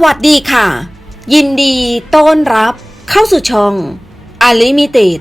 สวัสดีค่ะ ยินดีต้อนรับเข้าสู่ช่อง u n l i m i t e d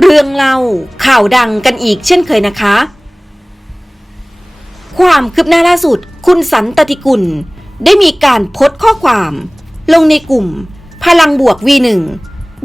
เรื่องเล่าข่าวดังกันอีกเช่นเคยนะคะ ความคืบหน้าล่าสุด คุณสันตติกุล ได้มีการโพสต์ข้อความ ลงในกลุ่ม พลังบวก V1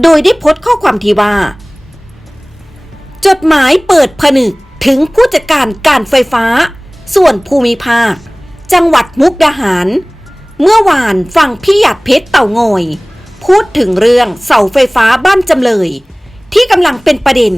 โดยได้โพสต์ข้อความที่ว่า จดหมายเปิดผนึกถึงผู้จัดการการไฟฟ้า ส่วนภูมิภาค จังหวัดมุกดาหาร เมื่อวานฟังพี่หยาดเพชรเต่างอย พูดถึงเรื่องเสาไฟฟ้าบ้านจำเลย ที่กำลังเป็นประเด็น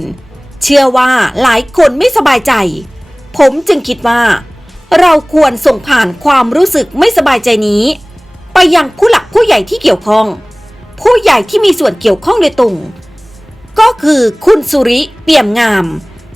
เชื่อว่าหลายคนไม่สบายใจ ผมจึงคิดว่า เราควรส่งผ่านความรู้สึกไม่สบายใจนี้ ไปยังผู้หลักผู้ใหญ่ที่เกี่ยวข้อง ผู้ใหญ่ที่มีส่วนเกี่ยวข้องโดยตรงก็คือคุณสุริเปี่ยมงาม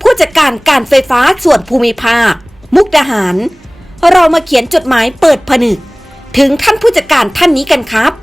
ผู้จัดการการไฟฟ้าส่วนภูมิภาค มุกดาหาร เรามาเขียนจดหมายเปิดผนึก ถึงท่านผู้จัดการท่านนี้กันครับ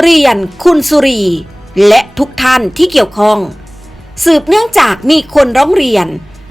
เรียนคุณสุรี และทุกท่านที่เกี่ยวข้อง สืบเนื่องจากมีคนร้องเรียน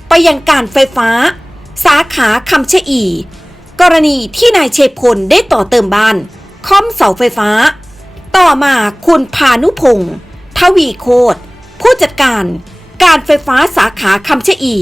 ไปยังการไฟฟ้า สาขาคำชะอี กรณีที่นายเชพลได้ต่อเติมบ้านคอมเสาไฟฟ้า ต่อมาคุณพานุพงศ์ทวีโคตผู้จัดการการไฟฟ้าสาขาคำชะอี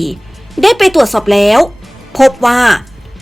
ได้ไปตรวจสอบแล้ว พบว่า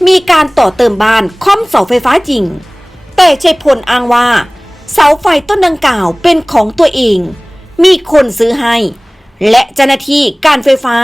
มีการต่อเติมบ้านค่อมเสาไฟฟ้าจริง แต่ชัยพลอ้างว่า เสาไฟต้นดังกล่าวเป็นของตัวเอง มีคนซื้อให้ และเจ้าหน้าที่การไฟฟ้า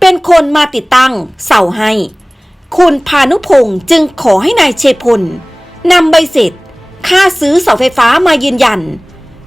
เป็นคนมาติดตั้งเสาให้ คุณพานุพงศ์จึงขอให้นายเชพลนำใบเสร็จ ค่าซื้อเสาไฟฟ้ามายืนยัน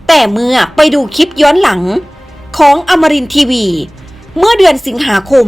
แต่เมื่อไปดูคลิปย้อนหลัง ของอมรินทีวี เมื่อเดือนสิงหาคม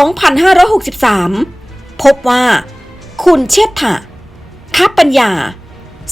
2563 พบว่า คุณเชษฐะคับปัญญา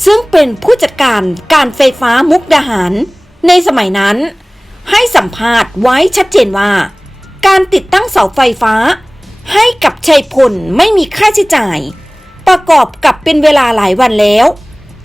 ซึ่งเป็นผู้จัดการการไฟฟ้ามุกดาหาร ในสมัยนั้น ให้สัมภาษณ์ไว้ชัดเจนว่า การติดตั้งเสาไฟฟ้า ให้กับชัยพลไม่มีค่าใช้จ่าย ประกอบกับเป็นเวลาหลายวันแล้ว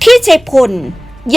ที่ชัยพล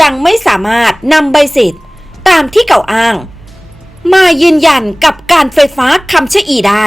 ยังไม่สามารถนำใบเสร็จตามที่เก่าอ้าง มายืนยันกับการไฟฟ้าคำชะอีได้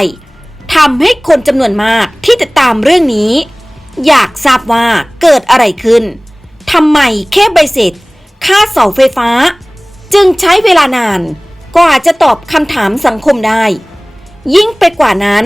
ทำให้คนจำนวนมากที่ติดตามเรื่องนี้ อยากทราบว่าเกิดอะไรขึ้นทำไมแค่ใบเสร็จ ค่าเสาไฟฟ้า จึงใช้เวลานานกว่าจะตอบคำถามสังคมได้ ยิ่งไปกว่านั้น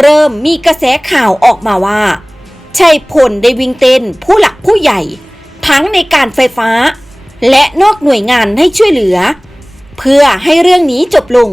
เริ่มมีกระแสข่าวออกมาว่า ชัยพลได้วิ่งเต้นผู้หลักผู้ใหญ่ ทั้งในการไฟฟ้า และนอกหน่วยงานให้ช่วยเหลือ เพื่อให้เรื่องนี้จบลง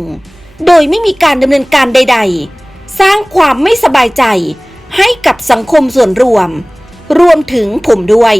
โดยไม่มีการดำเนินการใด ๆ สร้างความไม่สบายใจให้กับสังคมส่วนรวม รวมถึงผมด้วย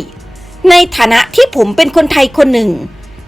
ในฐานะที่ผมเป็นคนไทยคนหนึ่ง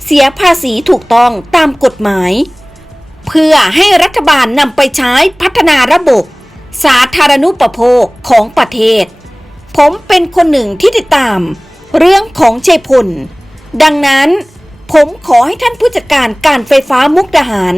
เสียภาษีถูกต้องตามกฎหมาย เพื่อให้รัฐบาลนำไปใช้พัฒนาระบบ สาธารณูปโภคของประเทศ ผมเป็นคนหนึ่งที่ติดตาม เรื่องของเชยพล ดังนั้นผมขอให้ท่านผู้จัดการการไฟฟ้ามุกดาหาร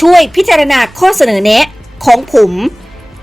ช่วยพิจารณาข้อเสนอแนะของผม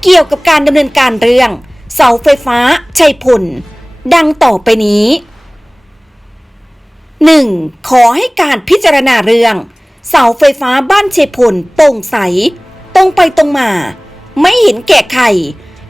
เกี่ยวกับการดำเนินการเรื่อง เสาไฟฟ้าชัยพล ดังต่อไปนี้ 1. ขอให้การพิจารณาเรื่อง เสาไฟฟ้าบ้านเชยพลโปร่งใส ตรงไปตรงมา ไม่เห็นแก่ใคร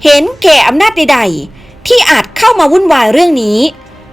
เห็นแก่อำนาจใด ๆ ที่อาจเข้ามาวุ่นวายเรื่องนี้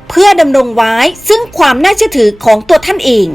เพื่อดำรงไว้ซึ่งความน่าเชื่อถือของตัวท่านเอง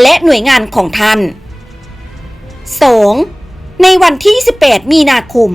และหน่วยงานของท่าน 2. ในวันที่28มีนาคม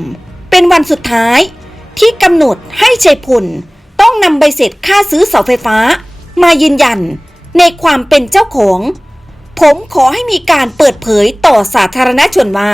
วันสุดท้าย ที่กำหนดให้ชัยพลต้องนำใบเสร็จค่าซื้อเสาไฟฟ้า มายืนยันในความเป็นเจ้าของ ผมขอให้มีการเปิดเผยต่อสาธารณชนว่า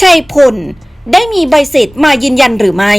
ชัยพลได้มีใบเสร็จมายืนยันหรือไม่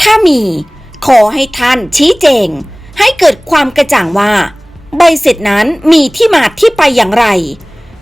ถ้ามีขอให้ท่านชี้แจงให้เกิดความกระจ่างว่า ใบเสร็จนั้นมีที่มาที่ไปอย่างไร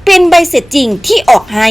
เป็นใบเสร็จจริงที่ออกให้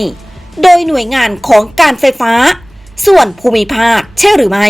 โดยหน่วยงานของการไฟฟ้า ส่วนภูมิภาคใช่หรือไม่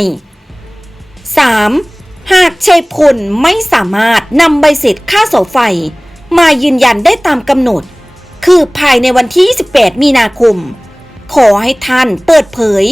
3. หากชัยพลไม่สามารถนำใบเสร็จค่าเสาไฟ มายืนยันได้ตามกำหนด คือภายในวันที่28มีนาคม ขอให้ท่านเปิดเผย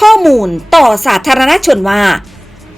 ข้อมูลต่อสาธารณชนว่า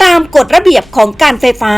ตามกฎระเบียบของการไฟฟ้า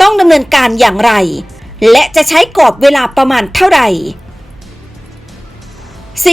ต้องดำเนินการอย่างไร และจะใช้กรอบเวลาประมาณเท่าไหร่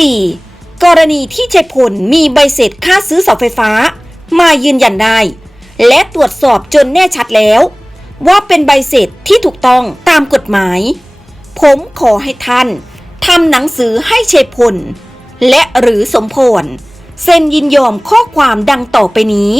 4. กรณีที่ชัยพลมีใบเสร็จค่าซื้อเสาไฟฟ้า มายืนยันได้ และตรวจสอบจนแน่ชัดแล้ว ว่าเป็นใบเสร็จที่ถูกต้องตามกฎหมาย ผมขอให้ท่านทำหนังสือให้เชยพล และหรือสมพรเซ็นยินยอมข้อความดังต่อไปนี้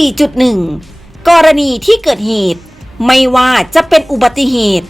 4.1 กรณีที่เกิดเหตุ ไม่ว่าจะเป็นอุบัติเหตุ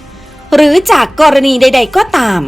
หรือจากกรณีใด ๆ ก็ตาม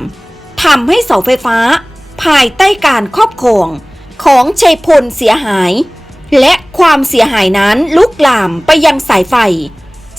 ทำให้เสาไฟฟ้า ภายใต้การครอบครองของชัยพลเสียหาย และความเสียหายนั้นลุกลามไปยังสายไฟ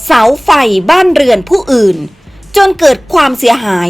เสาไฟบ้านเรือนผู้อื่น จนเกิดความเสียหาย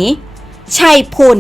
ชัยพล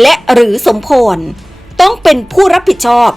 และหรือสมพรต้องเป็นผู้รับผิดชอบ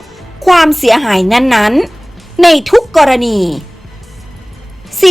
ความเสียหายนั้นๆ ในทุกกรณี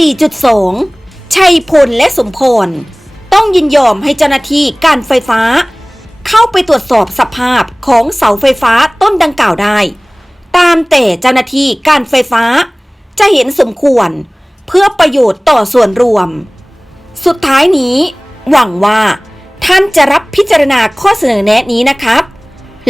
4.2 ชัยพลและสมพรต้องยินยอมให้เจ้าหน้าที่การไฟฟ้า เข้าไปตรวจสอบสภาพของเสาไฟฟ้าต้นดังกล่าวได้ ตามแต่เจ้าหน้าที่การไฟฟ้า จะเห็นสมควรเพื่อประโยชน์ต่อส่วนรวม สุดท้ายนี้ หวังว่าท่านจะรับพิจารณาข้อเสนอแนะนี้นะครับ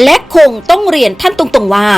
และคงต้องเรียนท่านตรงๆว่า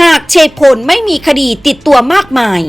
หากเชยพลไม่มีคดีติดตัวมากมาย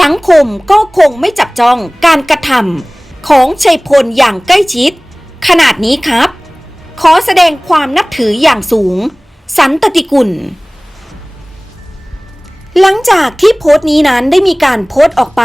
สังคมก็คงไม่จับจ้องการกระทำของเชยพลอย่างใกล้ชิด ขนาดนี้ครับ ขอแสดงความนับถืออย่างสูง สันตติกุล หลังจากที่โพสต์นี้นั้นได้มีการโพสต์ออกไป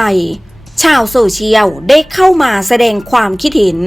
ชาวโซเชียลได้เข้ามาแสดงความคิดเห็น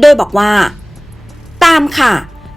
โดยบอกว่า ตามค่ะ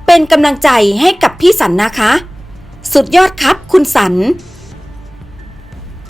เป็นกำลังใจให้กับพี่สันนะคะ สุดยอดครับคุณสัน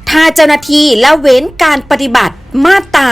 ถ้าเจ้าหน้าที่ละเว้นการปฏิบัติมาตรา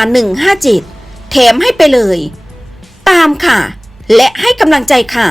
157แถมให้ไปเลย ตามค่ะ และให้กำลังใจค่ะ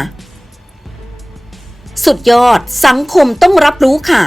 สุดยอดสังคมต้องรับรู้ค่ะ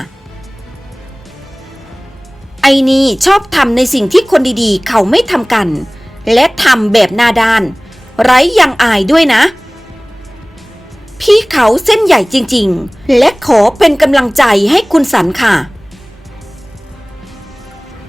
ไอนี่ชอบทำในสิ่งที่คนดีๆ เขาไม่ทำกัน และทำแบบหน้าด้าน ไร้ยังอายด้วยนะ พี่เขาเส้นใหญ่จริงๆ และขอเป็นกำลังใจให้คุณสันค่ะ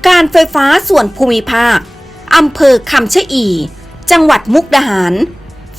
การไฟฟ้าส่วนภูมิภาคอำเภอคำชะอี จังหวัดมุกดาหาร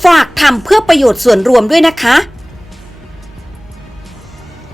ฝากทำเพื่อประโยชน์ส่วนรวมด้วยนะคะ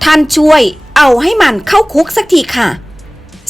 ท่านช่วยเอาให้มันเข้าคุกสักทีค่ะ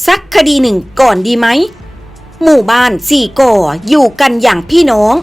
สักคดีหนึ่งก่อนดีไหม หมู่บ้านสี่ก่ออยู่กันอย่างพี่น้อง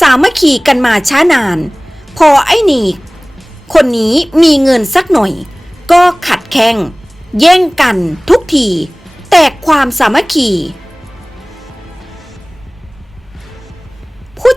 สามัคคีกันมาช้านาน พอไอ้หนีคนนี้มีเงินสักหน่อย ก็ขัดแข้งแย่งกันทุกที แตกความสามัคคี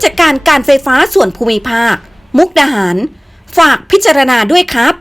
จัดการการไฟฟ้าส่วนภูมิภาค มุกดาหาร ฝากพิจารณาด้วยครับ